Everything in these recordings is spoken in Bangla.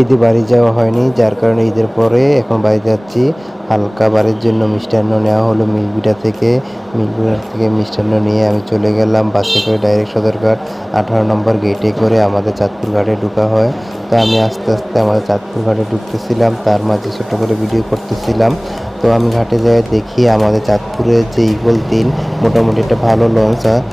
ঈদে বাড়ি যাওয়া হয়নি, যার কারণে ঈদের পরে এখন বাড়ি যাচ্ছি। হালকা বাড়ির জন্য মিষ্টান্ন নেওয়া হলো মিলবিটা থেকে। মিলবিটা থেকে মিষ্টান্ন নিয়ে আমি চলে গেলাম বাসে করে ডাইরেক্ট সদরঘাট। আঠারো নম্বর গেটে করে আমাদের চাঁদপুর ঘাটে ঢোকা হয়। তো আমি আস্তে আস্তে আমাদের চাঁদপুর ঘাটে ঢুকতেছিলাম, তার মাঝে ছোটো করে ভিডিও করতেছিলাম। তো আমি ঘাটে যাই দেখি আমাদের চাঁদপুরের যে ইগল তিন, মোটামুটি একটা ভালো লঞ্চ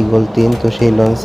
ইগল তিন। তো সেই লঞ্চ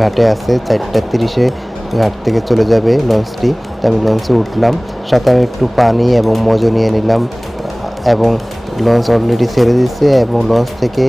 ঘাটে আছে, চারটা তিরিশে ঘাট থেকে চলে যাবে লঞ্চটি। আমি লঞ্চে উঠলাম, সাথে আমি একটু পানি এবং মজো নিয়ে নিলাম এবং লঞ্চ অলরেডি ছেড়ে দিচ্ছে এবং লঞ্চ থেকে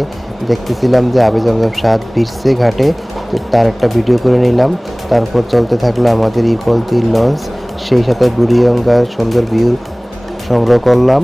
দেখতেছিলাম যে আবে জমজম সাত ভিড়ছে ঘাটে, তো তার একটা ভিডিও করে নিলাম। তারপর চলতে থাকল আমাদের ইকলতি লঞ্চ, সেই সাথে বুড়িগঙ্গার সুন্দর ভিউ সংগ্রহ করলাম।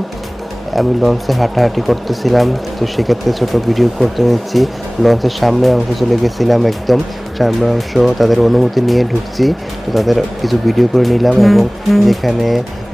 আমি লঞ্চে হাঁটাহাঁটি করতেছিলাম, তো সেক্ষেত্রে ছোট ভিডিও করতে নিচ্ছি। লঞ্চের সামনে অংশ চলে গেছিলাম একদম সামনের অংশ তাদের অনুমতি নিয়ে ঢুকছি। তো তাদের কিছু ভিডিও করে নিলাম এবং যেখানে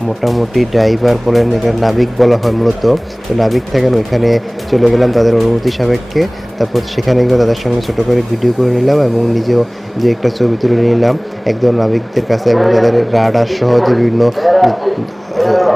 মোটামুটি ড্রাইভার বলেন এখানে নাবিক বলা হয় মূলত তো নাবিক থাকেন ওইখানে চলে গেলাম তাদের অনুমতি সাপেক্ষে। তারপর সেখানে গিয়ে তাদের সঙ্গে ছোটো করে ভিডিও করে নিলাম এবং নিজেও যে একটা ছবি তুলে নিলাম একদম নাবিকদের কাছে এবং তাদের রাডার সহ যে বিভিন্ন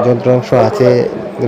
যন্ত্রাংশ আছে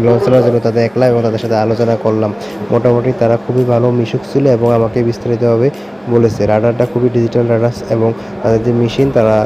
লঞ্চনার জন্য তাদের একলা এবং তাদের সাথে আলোচনা করলাম। মোটামুটি তারা খুবই ভালো মিশুক ছিল এবং আমাকে বিস্তারিতভাবে বলেছে। রাডারটা খুবই ডিজিটাল রাডার এবং তাদের যে মেশিন তারা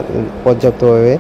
পর্যাপ্তভাবে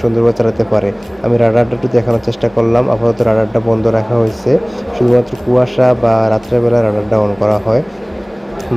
সুন্দরভাবে চালাতে পারে। আমি রাডারটা একটু দেখানোর চেষ্টা করলাম। আপাতত রাডারটা বন্ধ রাখা হয়েছে। শুধুমাত্র কুয়াশা বা রাত্রেবেলা রাডারটা অন করা হয়।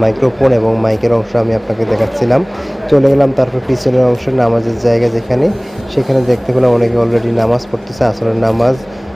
মাইক্রোফোন এবং মাইকের অংশ আমি আপনাকে দেখাচ্ছিলাম। চলে গেলাম তারপর পিছনের অংশ নামাজের জায়গা যেখানে। সেখানে দেখতে পেলাম অনেকে অলরেডি নামাজ পড়তেছে, আসরের নামাজ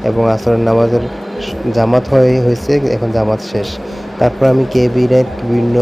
এবং আসরের নামাজের জামাত হয়ে, হয়েছে। এখন জামাত শেষ। তারপর আমি কেবিনের বিভিন্ন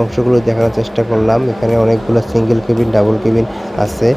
অংশগুলো দেখানোর চেষ্টা করলাম। এখানে অনেকগুলো সিঙ্গেল কেবিন ডাবল কেবিন আছে।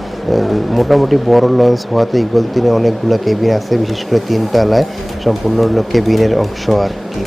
মোটামুটি বড় লঞ্চ হওয়াতে ইগল তিনে অনেকগুলো কেবিন আছে, বিশেষ করে তিনতলায় সম্পূর্ণ কেবিনের অংশ আর কি।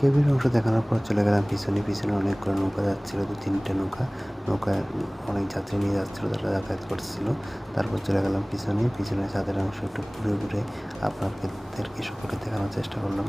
কেবিন অংশ দেখানোর পর চলে গেলাম পিছনে। পিছনে অনেকগুলো নৌকা যাচ্ছিল, দু তিনটে নৌকা। নৌকায় অনেক যাত্রী নিয়ে যাচ্ছিল, তারা যাতায়াত করছিল। তারপর চলে গেলাম পিছনে। পিছনে ছাদের অংশ একটু ঘুরে ঘুরে আপনাদেরকে সকলকে দেখানোর চেষ্টা করলাম।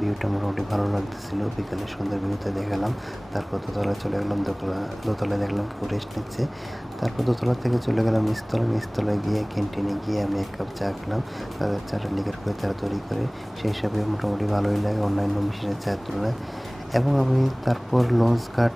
ভিউটা মোটামুটি ভালো লাগতেছিল। বিকালে সুন্দর ভিউতে দেখালাম। তারপর দোতলায় চলে গেলাম, দোতলা দোতলায় দেখলাম কেউ রেস্ট নিচ্ছে। তারপর দোতলা থেকে চলে গেলাম নিচতলা নিচতলায় গিয়ে ক্যান্টিনে গিয়ে আমি এক কাপ চা খেলাম। তাদের চাটা লিকার করে তারা তৈরি করে। সেই হিসাবে মোটামুটি ভালোই লাগে। অন্যান্য মেশিনের চা এবং আমি তারপর লঞ্চ ঘাট,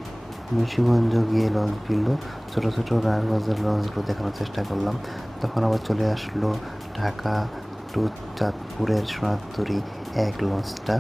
মুন্সিগঞ্জ গিয়ে লঞ্চ ভিড়লো ছোটো ছোটো রায়গঞ্জের লঞ্চগুলো দেখানোর চেষ্টা করলাম। তখন আবার চলে আসলো ঢাকা টু চাঁদপুরের সোনারতরী এক লঞ্চটা।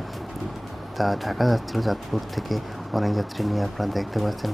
তা ঢাকা যাচ্ছিল চাঁদপুর থেকে অনেক যাত্রী নিয়ে আপনারা দেখতে পাচ্ছেন।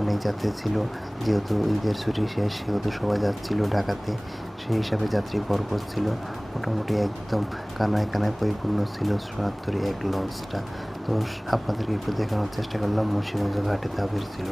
অনেক যাত্রী ছিল, যেহেতু ঈদের ছুটি শেষ, সেহেতু সবাই যাচ্ছিল ঢাকাতে। সেই হিসাবে যাত্রী ভরপুর ছিল। মোটামুটি একদম কানায় কানায় পরিপূর্ণ ছিল সোনারতরী এক লঞ্চটা। তো আপনাদেরকে একটু দেখানোর চেষ্টা করলাম, মুন্সিগঞ্জ ঘাটে তাবির ছিল।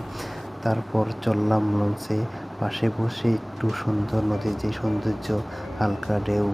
তারপর চললাম লঞ্চে, পাশে বসে একটু সুন্দর নদীর যে সৌন্দর্য, হালকা ঢেউ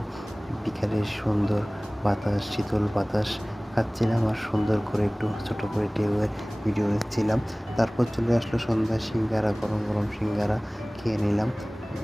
বিকালের সুন্দর বাতাস, শীতল বাতাস খাচ্ছিলাম আর সুন্দর করে একটু ছোট করে ঢেউয়ের ভিডিও নিচ্ছিলাম তারপর চলে আসলো সন্ধ্যা সিঙ্গারা, গরম গরম সিঙ্গারা খেয়ে নিলাম।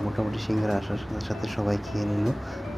মোটামুটি সিঙ্গারা আসার সাথে সাথে সবাই খেয়ে নিল।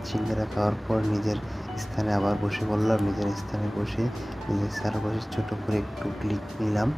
সিঙ্গারা খাওয়ার পর নিজের স্থানে আবার বসে পড়লাম, নিজের স্থানে বসে নিজের বসে ছোটো করে একটু ক্লিক নিলাম।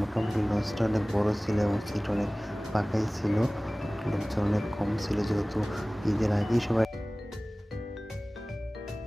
মোটামুটি লঞ্চটা অনেক বড় ছিল এবং সিট অনেক ফাঁকাই ছিল, লোকজন অনেক কম ছিল যেহেতু ঈদের আগেই সবাই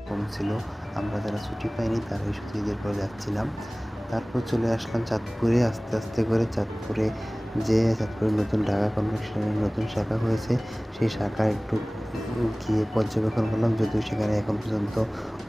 কম ছিল। আমরা যারা ছুটি পাইনি তারাই শুধু ঈদের পরে যাচ্ছিলাম। তারপর চলে আসলাম চাঁদপুরে, আস্তে আস্তে করে চাঁদপুরে যে চাঁদপুরে নতুন ঢাকা কনভেনশনের নতুন শাখা হয়েছে, সেই শাখা একটু গিয়ে পর্যবেক্ষণ করলাম। যদিও সেখানে এখন পর্যন্ত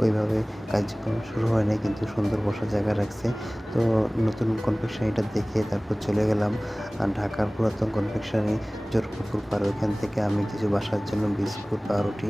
ওইভাবে কার্যক্রম শুরু হয় নাই কিন্তু সুন্দর বসার জায়গা রাখছে। তো নতুন কনফেকশনারিটা দেখে তারপর চলে গেলাম। আর ঢাকার পুরাতন কনফেকশনারি জোরপুকুর পার, ওইখান থেকে আমি কিছু বাসার জন্য বিস্কুট, পাউরুটি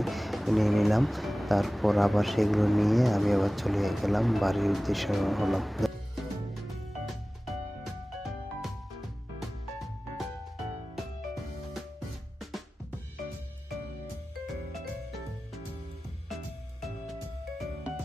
নিয়ে নিলাম। তারপর আবার সেগুলো নিয়ে আমি আবার চলে গেলাম, বাড়ির উদ্দেশ্য হলাম।